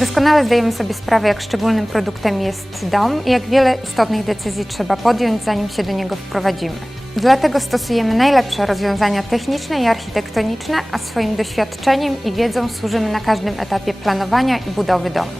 Doskonale zdajemy sobie sprawę, jak szczególnym produktem jest dom i jak wiele istotnych decyzji trzeba podjąć, zanim się do niego wprowadzimy. Dlatego stosujemy najlepsze rozwiązania techniczne i architektoniczne, a swoim doświadczeniem i wiedzą służymy na każdym etapie planowania i budowy domu.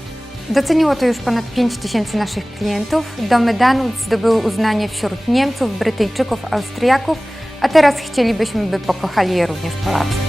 Doceniło to już ponad 5 tysięcy naszych klientów. Domy Danut zdobyły uznanie wśród Niemców, Brytyjczyków, Austriaków, a teraz chcielibyśmy, by pokochali je również Polacy.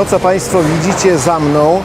To, co Państwo widzicie za mną,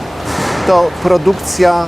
to produkcja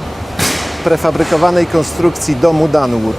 prefabrykowanej konstrukcji domu Danwood.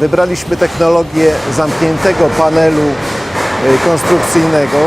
Wybraliśmy technologię zamkniętego panelu y, konstrukcyjnego,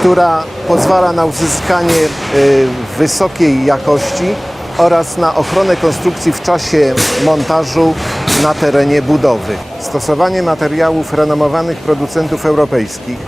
która pozwala na uzyskanie y, wysokiej jakości oraz na ochronę konstrukcji w czasie montażu na terenie budowy. Stosowanie materiałów renomowanych producentów europejskich,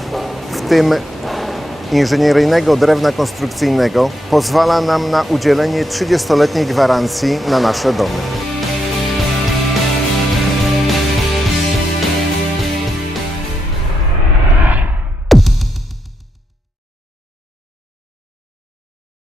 w tym inżynieryjnego drewna konstrukcyjnego pozwala nam na udzielenie 30-letniej gwarancji na nasze domy.